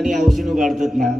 आणि औषण काढतात ना.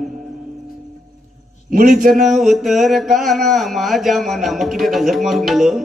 मुळीच न उतर काना माझ्या मना. मग किती झक मारून गेलं.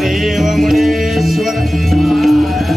देव मुनेश्वर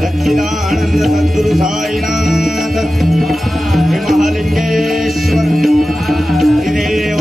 सच्चिदानंद सद्गुरु साईनाथ श्री महालिंगेश्वर श्रीदेव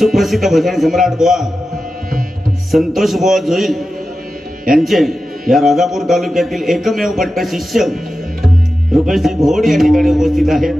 सुप्रसिद्ध भजन सम्राट बुवा संतोष बुवा जोईल यांचे या राजापूर तालुक्यातील एकमेव पट्ट शिष्य रुपेशजी भोड या ठिकाणी उपस्थित आहेत.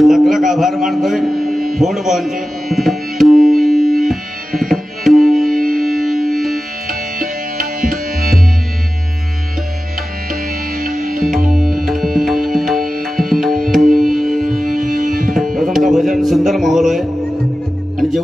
लाख लाख आभार मानतोय. भोड बुवांचे.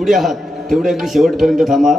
जेवढे आहात तेवढे अगदी शेवटपर्यंत थांबा.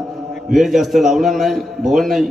वेळ जास्त लावणार नाही भवण नाही.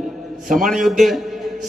समान योग्य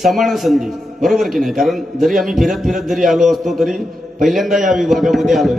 समान संधी. बरोबर की नाही? कारण जरी आम्ही फिरत फिरत जरी आलो असतो तरी पहिल्यांदा या विभागामध्ये आलो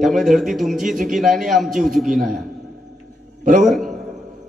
त्यामुळे धडती तुमची चुकी नाही आणि आमची चुकी नाही. बरोबर?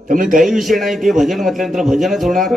त्यामुळे काही विषय नाही ते भजन म्हटल्यानंतर भजनच होणार.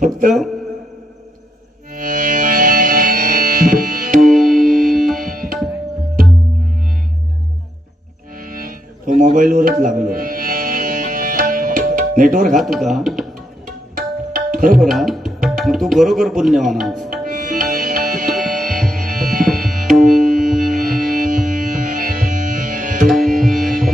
फक्त तो मोबाईलवरच लागलो. नेटवर्क हा तुका खरोखर हा? मग तू खरोखर पुण्यवान आहेस.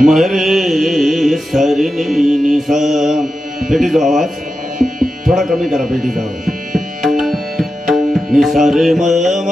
मरे सरिनी निसा. पेटीचा आवाज? थोडा कमी करा पेटीचा आवाज. निसा रे म म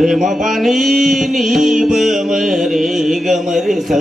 रे म पाणी नी ब म रे ग म रे सा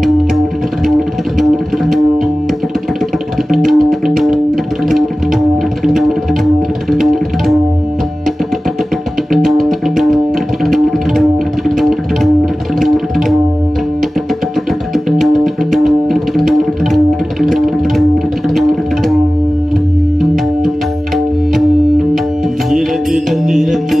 Thank you.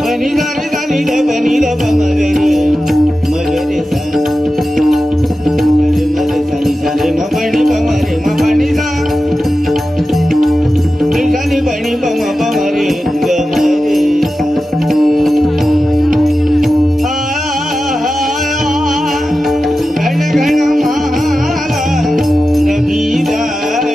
Vanilla, vanilla, vanilla, vanilla.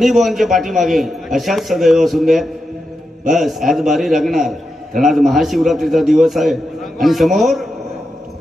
दोन्ही भावांच्या पाठीमागे अशाच सदैव असून द्या. बस आज बारी लागणार. कारण आज महाशिवरात्रीचा दिवस आहे. आणि समोर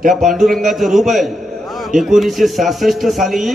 त्या पांडुरंगाचं रूप आहे. एकोणीसशे सहासष्ट साली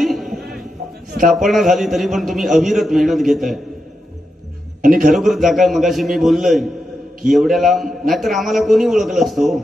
स्थापना झाली तरी पण तुम्ही अविरत मेहनत घेताय. आणि खरोखर जागा मगाशी मी बोललोय की एवढ्या लांब नाहीतर आम्हाला कोणी ओळखलं असतो हो?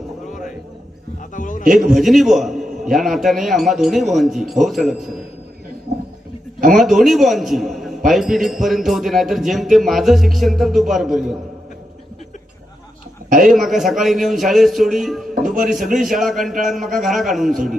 एक भजनी बुवा या नात्याने आम्हा दोन्ही बुवांची हो सलग आम्हा दोन्ही बुवांची पायी इथपर्यंत होते नाहीतर जेमते माझं शिक्षण तर दुपारपर्यंत अरे माका सकाळी नेऊन शाळेत सोडी दुपारी सगळी शाळा कंटाळून माका घरा काढून सोडी.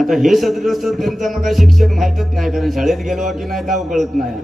आता हे सदग्रस्त त्यांचं मग शिक्षण माहीतच नाही कारण शाळेत गेलो की नाही दाव कळत नाही.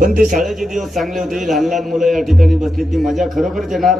पण ते शाळेचे दिवस चांगले होते. लहान लहान मुलं या ठिकाणी बसली ती मजा खरोखरच येणार.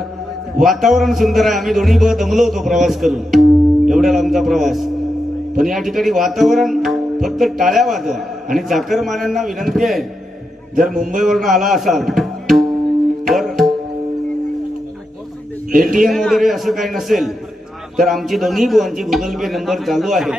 वातावरण सुंदर आहे. आम्ही दोन्ही बघ दमलो होतो प्रवास करून. एवढ्या लांबचा प्रवास. पण या ठिकाणी वातावरण फक्त टाळ्या वाजवा. आणि चाकरमान्यांना विनंती आहे जर मुंबईवरून आला असाल तर एटीएम वगैरे असं काही नसेल तर आमची दोन्ही बुवांची गुगल पे नंबर चालू आहे.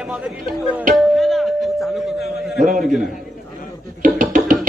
बरोबर की नाही?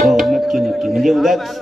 हो नक्की नक्की. म्हणजे उद्याच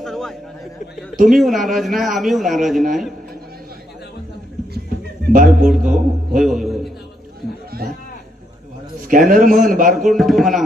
तुम्ही नाराज नाही आम्ही नाराज नाही. बारकोड तो होय होय होय. स्कॅनर म्हण बारकोड नको म्हणा.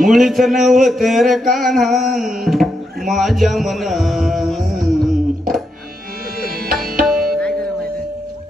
मुळीच नव तर कान्हा माझ्या मना.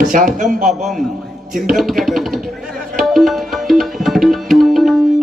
शांतम पापम चिंतम क्या करते?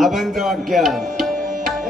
अभंत वाक्य.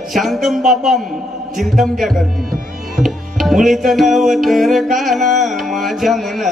शांतम पापम चिंतम क्या करते? मुळीच नव तर कान्हा माझ्या मना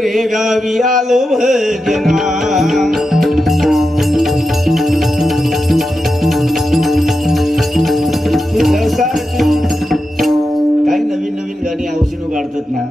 रे गावी आलो भजना। काही नवीन नवीन गाणी ना?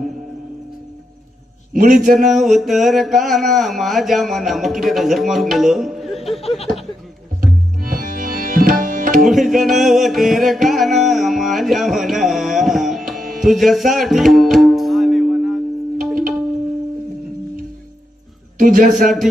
मुळीच नव तर काना माझ्या मना. मग किती झक मारून गेलो? मुळीच नव तर काना माझ्या मना. तुझ्यासाठी. तुझ्यासाठी.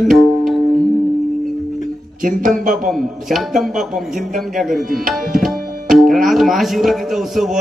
चिंतन पापम शांतम पापम चिंतन क्या करते? कारण आज महाशिवरात्रीचा उत्सव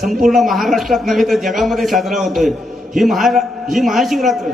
संपूर्ण महाराष्ट्रात नव्हे तर जगामध्ये साजरा होतोय. ही महारा ही महाशिवरात्र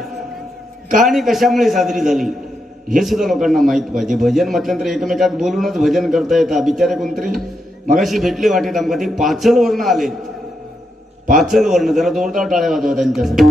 का आणि कशामुळे साजरी झाली? हे सुद्धा लोकांना माहीत पाहिजे. भजन म्हटल्यानंतर एकमेकात बोलूनच भजन करता येतात. बिचारे कोणतरी मगाशी भेटले वाटेत. आमका ते पाचल वर्ण आलेत. पाचल वर्ण जरा जोरदार टाळ्या वाजवा त्यांच्यासाठी.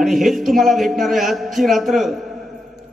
आणि हेच तुम्हाला भेटणार आहे आजची रात्र.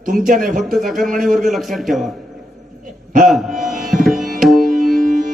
तुमच्या नाही फक्त चाकरमानी वर्ग लक्षात ठेवा. हा.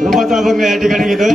रूपाचा अभंग या ठिकाणी घेतोय.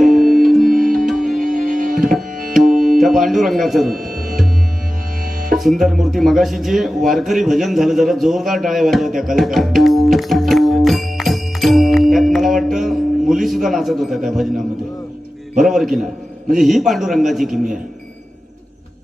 त्या पांडुरंगाचं रूप. सुंदर मूर्ती मगाशीचे. वारकरी भजन झालं जरा जोरदार टाळ्या वाजवा त्या कलाकार. त्यात मला वाटतं मुली सुद्धा नाचत होत्या त्या भजनामध्ये. बरोबर की नाही? म्हणजे ही पांडुरंगाची किमी आहे.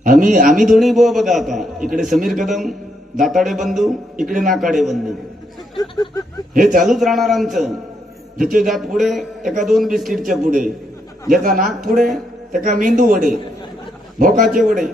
आम्ही आम्ही दोन्ही बो बघा आता. इकडे समीर कदम दाताडे बंधू इकडे नाकाडे बंधू. हे चालूच राहणार आमचं. ज्याचे जात पुढे एका दोन बिस्किटच्या पुढे. ज्याचा नाक पुढे त्याका मेंदू वडे. भोकाचे वडे.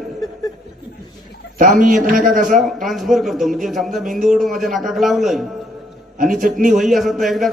तर आम्ही एकमेका कसा ट्रान्सफर करतो? म्हणजे समजा मेंदू वडू माझ्या नाकाक लावलंय आणि चटणी होई असं तर एकदा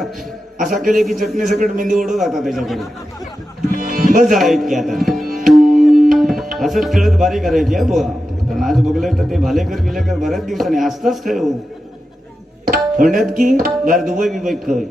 असा केले की चटणी सकट मेंदू वडू जातात त्याच्याकडे. बस आहेत की आता? असंच खेळत भारी करायची आहे बुवा. कारण आज बघलं तर ते भालेकर बिलेकर बऱ्याच दिवसांनी असताच खेळ हो थोड्यात की बार दुबई बिबई खेळ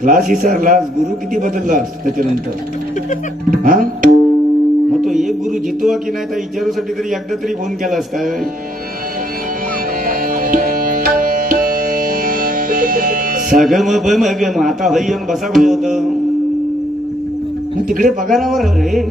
क्लास विसरलास गुरु किती बदललास त्याच्यानंतर. हा? मग तो एक गुरु जितो की नाही त्या विचारूसाठी तरी एकदा तरी फोन केलास काय? सगम मग आता हय्यम बसा होत. मग तिकडे पगारावर रे.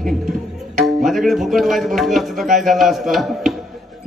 माझ्याकडे फुकट व्हायचं बसलं असतं तर काय झालं असतं?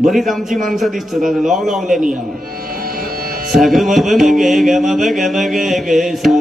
बरीच आमची माणसं दिसतात आता. लाव लावल्यानी आम्हाला सागर मग गे ग मग ग मग गे सा.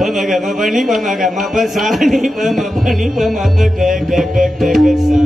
पम ग म पणी पम ग म प सा नी पम पणी पम प ग ग ग ग ग सा.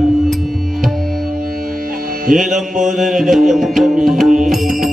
हे लंबोदर गजमुख मी.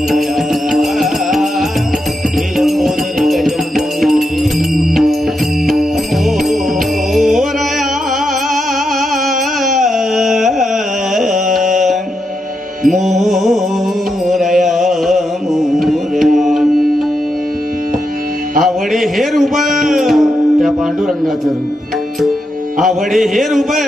Guerreiro vai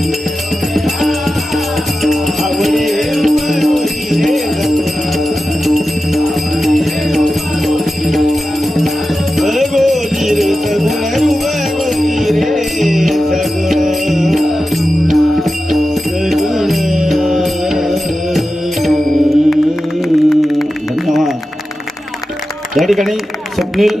पाटील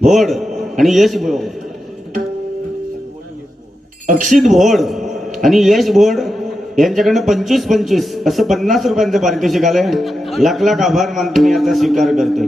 भोड आणि यश भोड. अक्षित भोड आणि यश भोड यांच्याकडनं पंचवीस पंचवीस असं पन्नास रुपयांचं पारितोषिक आलंय. लाख लाख आभार मानतो मी याचा स्वीकार करतोय.